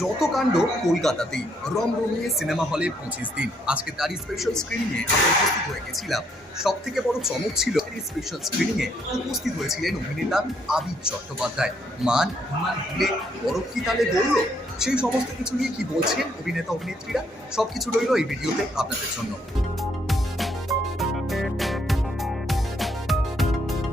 যত কাণ্ড কলকাতাতেই রমরমিয়ে সিনেমা হলে পঁচিশ দিন। আজকে তারই স্পেশাল স্ক্রিনিংয়ে আমরা উপস্থিত হয়ে গেছিলাম। সব থেকে বড় চমক ছিল এই স্পেশাল স্ক্রিনিংয়ে উপস্থিত হয়েছিলেন অভিনেতা আবির চট্টোপাধ্যায়। মান মান ভুলে বরফ কি তালে বলল সেই সমস্ত কিছু নিয়ে কি বলছেন অভিনেতা অভিনেত্রীরা সবকিছু রইল এই ভিডিওতে আপনাদের জন্য।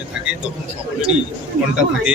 সামনে থাকে তখন সকলেরই উৎকণ্ঠা থাকে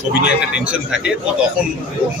ছবি নিয়ে একটা টেনশন থাকে তো তখন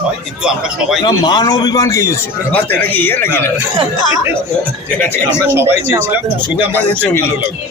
হয়। কিন্তু আমরা সবাই মান অভিমান কি বাস এটা কি ইয়ে নাকি? যেটা আমরা সবাই চেয়েছিলাম ছবিটা মানুষের ভালো লাগবে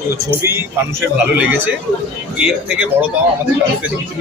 তো ছবি মানুষের ভালো লেগেছে। এর থেকে বড় পাওয়া আমাদের কারোর কাছে কিছু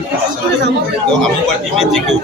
তো আমি আমার টিমের যে কেউ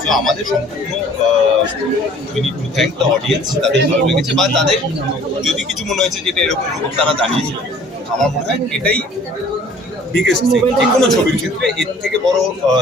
তো আমাদের সম্পূর্ণ we need to thank the audience তাদের ভালো লেগেছে বা তাদের যদি কিছু মনে হয়েছে যেটা এরকম এরকম তারা জানিয়েছিল। আমার মনে হয় এটাই বিগেস্ট থিং যে কোনো ছবির ক্ষেত্রে এর থেকে বড়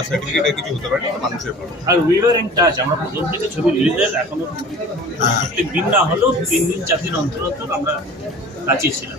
সার্টিফিকেট কিছু হতে পারে না, মানুষের ভালো আর উইভার ইন টাচ আমরা প্রথম থেকে ছবি রিলিজের এখনও প্রত্যেক দিন না হলেও তিন দিন চার দিন অন্তর অন্তর আমরা কাছে ছিলাম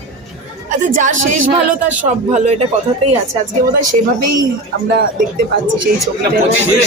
আচ্ছা যার শেষ ভালো তার সব ভালো এটা কথাতেই আছে। আজকে বোধহয় সেভাবেই আমরা দেখতে পাচ্ছি সেই ছবিটা।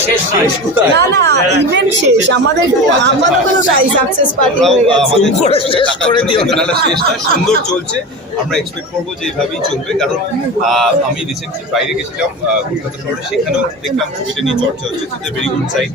শেষ নয়। না না ইভেন্ট শেষ। আমাদের আমাদের তো তাই সাকসেস পার্টি হয়ে গেছে। করে শেষ করে দিও না। না শেষটা সুন্দর চলছে। আমরা এক্সপেক্ট করব যে এইভাবেই চলবে কারণ আহ, আমি রিসেন্টলি বাইরে গেছিলাম কলকাতা শহরে সেখানেও দেখলাম ছবিটা নিয়ে চর্চা হচ্ছে ভেরি গুড সাইন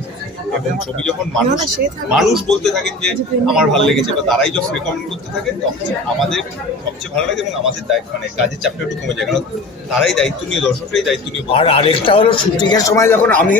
এবং ছবি যখন মানুষ না, সে থাকবে। মানুষ বলতে থাকেন যে আমার ভালো লেগেছে বা তারাই যখন রেকমেন্ড করতে থাকে তখন আমাদের সবচেয়ে ভালো লাগে এবং আমাদের দায়িত্ব মানে কাজের চাপটা একটু কমে যায়। কারণ তারাই দায়িত্ব নিয়ে দর্শকরাই দায়িত্ব নিয়ে আর আরেকটা হলো শুটিং এর সময় যখন আমি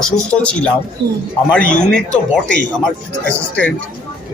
অসুস্থ ছিলাম আমার ইউনিট তো বটেই। আমার অ্যাসিস্ট্যান্ট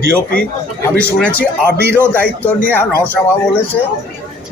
ডিওপি আমি শুনেছি আবিরও দায়িত্ব নিয়ে নরসাভা বলেছে।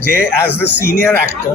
যে অ্যাজ দ্য সিনিয়র অ্যাক্টর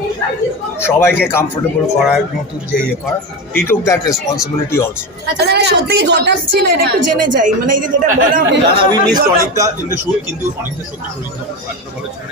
সবাইকে কমফোর্টেবল করা নতুন যে ইয়ে করা ই টুক দ্যাট রেসপন্সিবিলিটি অলসো আচ্ছা সত্যি গটাপ ছিল? এটা একটু জেনে যাই। মানে এই যে যেটা বলা হলো না, না, আমি miss Anika in the shoot কিন্তু অনিকা সত্যি শরীর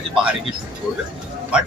যে পাহাড়ে গিয়ে শুট করবে। বাট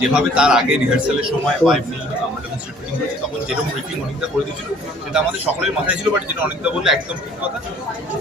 যেভাবে তার আগে রিহার্সালের সময় বা এমনি যখন শুটিং তখন যেরকম ব্রিফিং অনেকটা করে দিয়েছিল, সেটা আমাদের সকলের মাথায় ছিল বাট যেটা অনেকটা বললে একদম ঠিক কথা।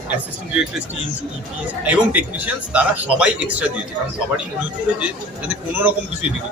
অ্যাসিস্ট্যান্ট ডিরেক্টর টিম ইপি এবং টেকনিশিয়ানস তারা সবাই এক্সট্রা দিয়েছে। কারণ সবারই মনে হচ্ছিল যে যাতে কোনো রকম কিছু এদিক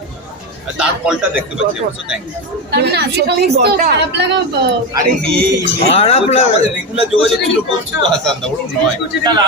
তার ফলটা দেখতে পাচ্ছি থ্যাংক তার আজকে সত্যি সমস্ত গোটা। খারাপ লাগা আহ, আরে নেই খারাপ খারাপ লাগে। আমাদের রেগুলার যোগাযোগ ছিল বলছি তো হাসান দা ওরকম নয়।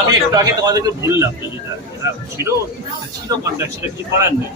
আমি একটু আগে তোমাদেরকে বললাম ছিল ছিল কন্ট্যাক্ট সেটা কিছু করার নেই।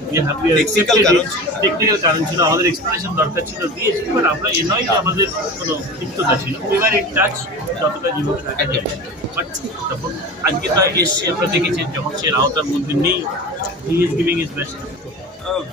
কারণ ছিল। টেকনিক্যাল কারণ ছিল আমাদের এক্সপ্লেনেশন দরকার ছিল দিয়েছি বাট আমরা এ নয় আমাদের কোনো তিক্ততা ছিল। উইভার ইন টাচ যতটা জীবনে থাকা যায় বাট তখন আজকে তো এসছে আপনারা দেখেছেন যখন সে আওতার মধ্যে নেই he is giving is best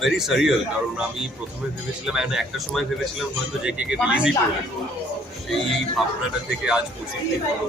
very serial কারণ আমি প্রথমে ভেবেছিলাম and একটা সময় ভেবেছিলাম হয়তো যে কে রিলিজই করবে। এই ভাবনাটা থেকে আজ পঁচিশ দিন হলো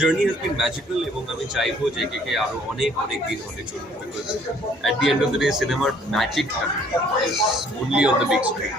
জার্নি হ্যাজ বিন ম্যাজিক্যাল এবং আমি চাইব যে কে আরও অনেক অনেক দিন হলে চলবে because at the end of the day সিনেমার ম্যাজিকটা is only on the big screen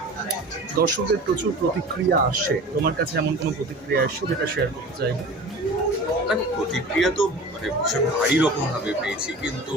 দর্শকদের প্রচুর প্রতিক্রিয়া আসে। তোমার কাছে এমন কোনো প্রতিক্রিয়া আসছে যেটা শেয়ার করতে চাইব? আমি প্রতিক্রিয়া তো মানে ভীষণ ভারী রকম ভাবে পেয়েছি কিন্তু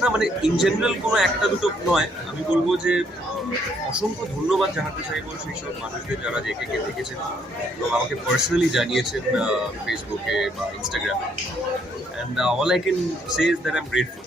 না মানে ইন জেনারেল কোনো একটা দুটো নয়। আমি বলব যে অসংখ্য ধন্যবাদ জানাতে চাইব সেই সব মানুষদের যারা জেকে কে দেখেছেন এবং আমাকে পার্সোনালি জানিয়েছেন ফেসবুকে বা ইনস্টাগ্রামে and all I can say is that I am grateful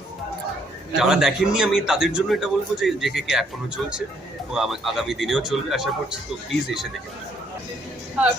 যারা দেখেননি আমি তাদের জন্য এটা বলব যে যে কে এখনও চলছে এবং আমা- আগামী দিনেও চলবে আশা করছি। তো প্লিজ এসে দেখে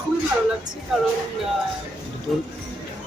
খুবই ভালো লাগছে কারণ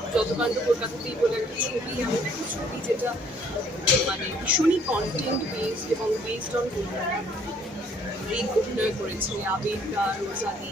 আহ, যত কলকাতাতেই বলে একটা ছবি এমন ছবি যেটা মানে ভীষণই কন্টেন্ট বেসড এবং বেসড অন এই অভিনয় করেছে আবিরকা রোজালি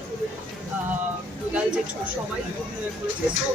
রুগাল জেঠু সবাই অভিনয় করেছে। So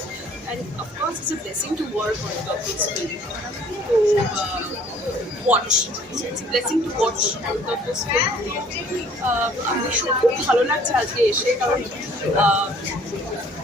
and of course it's a blessing to work on film তো watch it's a blessing to watch on film আমি খুব ভালো লাগছে আজকে এসে কারণ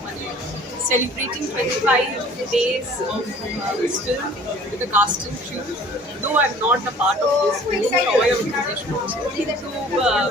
মানে celebrating 25 days of uh, this film with the cast and crew. Though I'm not a part of this film, সবাই আমাকে জিজ্ঞেস করছে কিন্তু আহ,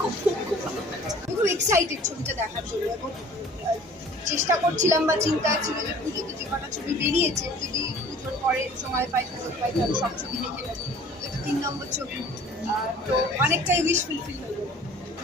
খুব খুব খুব ভালো লাগছে আমি খুব এক্সাইটেড ছবিটা দেখার জন্য? এবং আহ, চেষ্টা করছিলাম বা চিন্তা ছিল যে পুজোতে যে কটা ছবি বেরিয়েছে যদি পুজোর পরে সময় পাই সুযোগ পাই তাহলে সব ছবি দেখে নেব। তো এটা তিন নম্বর ছবি। আহ, তো অনেকটাই উইশ ফুলফিল হলো।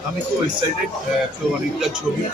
আমি খুব এক্সাইটেড তো অনেকটা ছবি।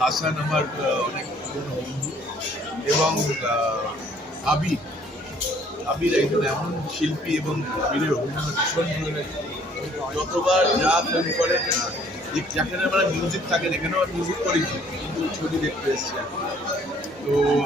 হাসান আমার অনেক পুরনো বন্ধু। এবং আবির আবির একজন এমন শিল্পী এবং আবিরের অভিনয় ভীষণ ভালো লাগে। যতবার যা ফোন যে- যেখানে আমরা মিউজিক থাকে এখানেও মিউজিক করেছি কিন্তু ছবি দেখতে এসেছি। তো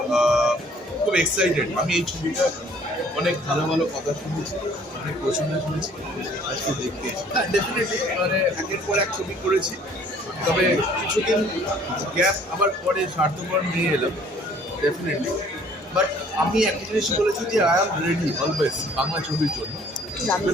খুব এক্সাইটেড আমি এই ছবিটা অনেক ভালো ভালো কথা শুনেছি, অনেক প্রশংসা শুনেছি, আজকে দেখতে এসেছি। হ্যাঁ ডেফিনেটলি মানে একের পর এক ছবি করেছি। তবে কিছুদিন গ্যাপ আবার পরে স্বার্থপর নিয়ে এলাম ডেফিনেটলি বাট আমি একটা জিনিস বলেছি যে I am ready always Bangla ছবির জন্য।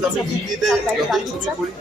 আমি হিন্দিতে যতই ছবি করি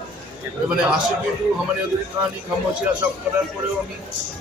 মানে আশিকি টু হামারে অধুরি কাহানি খামোশিয়া সব করার পরেও আমি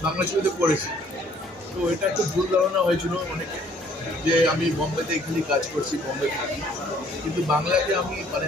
বাংলা ছবিতে করেছি তো এটা একটু ভুল ধারণা হয়েছিল অনেকে যে আমি বম্বেতে এখানে কাজ করছি বম্বে থাকি। কিন্তু বাংলাকে আমি মানে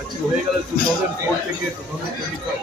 আজকে হয়ে গেল টু থাউজেন্ড ফোর থেকে টু থাউজেন্ড টোয়েন্টি ফাইভ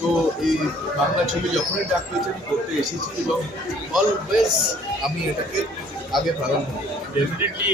তো এই বাংলা ছবি যখনই ডাক পেয়েছি, আমি করতে এসেছি এবং অলওয়েজ আমি এটাকে আগে প্রাধান্য। ডেফিনেটলি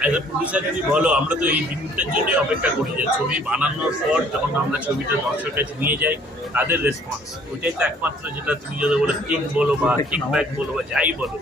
অ্যাজ এ প্রডিউসার যদি বলো, আমরা তো এই দিনটার জন্য অপেক্ষা করি যে ছবি বানানোর পর যখন আমরা ছবিটা দর্শকের কাছে নিয়ে যাই, তাদের রেসপন্স ওইটাই তো একমাত্র যেটা তুমি যদি বলো কিক বলো বা কিক ব্যাক বলো বা যাই বলো,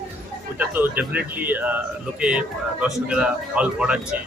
ওটা তো ডেফিনেটলি লোকে দর্শকেরা হল পড়াচ্ছে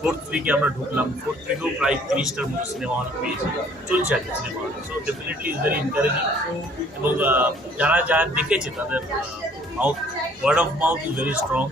ফোর্থ উইকে আমরা ঢুকলাম। ফোর্থ উইকেও প্রায় তিরিশটার মতো সিনেমা হল পেয়েছি। চলছে আর কি সিনেমা হল so definitely is very encouraging এবং যারা যারা দেখেছে তাদের mouth word of mouth is very strong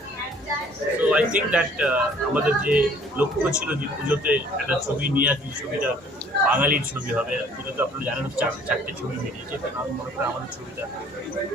so I think that আমাদের যে লক্ষ্য ছিল যে পুজোতে একটা ছবি নিয়ে আসবি ছবিটা বাঙালির ছবি হবে। পুজোতে আপনারা জানেন চার চারটে ছবি বেরিয়েছে। আমি মনে করি আমাদের ছবিটা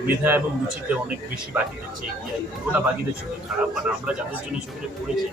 মেধা এবং রুচিতে অনেক বেশি বাকি দিচ্ছে, এগিয়ে ওটা বাকিদের ছবি খারাপ মানে আমরা যাদের জন্য ছবিটা করেছি,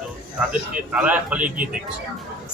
তো তাদেরকে তারা ফলে গিয়ে দেখছে।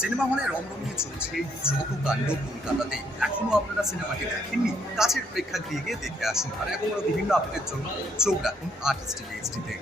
সিনেমা হলে রমরমিয়ে চলছে যত কাণ্ড কলকাতাতে এখনও আপনারা সিনেমাটি দেখেননি? কাছের প্রেক্ষাগৃহে গিয়ে দেখে আসুন। আর এমন বিভিন্ন আপডেটের জন্য চোখ রাখুন আর্টিস্ট টিভি এইচডিতে